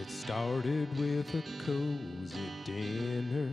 It started with a cozy dinner,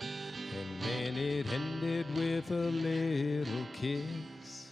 and then it ended with a little kiss.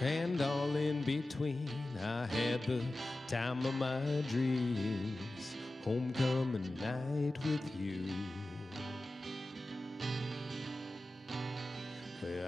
And all in between, I had the time of my dreams. Homecoming night with you.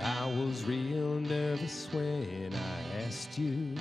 I was real nervous when I asked you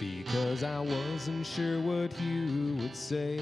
because I wasn't sure what you would say.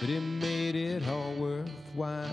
But it made it all worthwhile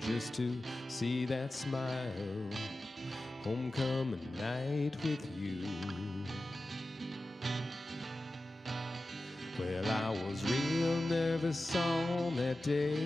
just to see that smile. Homecoming night with you. Well, I was real nervous on that day.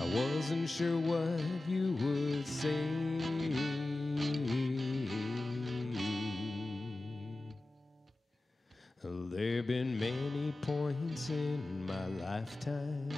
I wasn't sure what you would There have been many points in my lifetime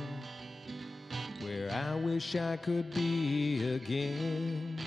where I wish I could be again.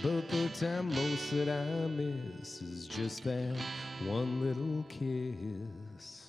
But the time most that I miss is just that one little kiss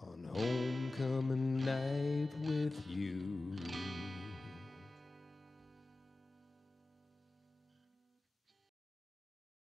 on homecoming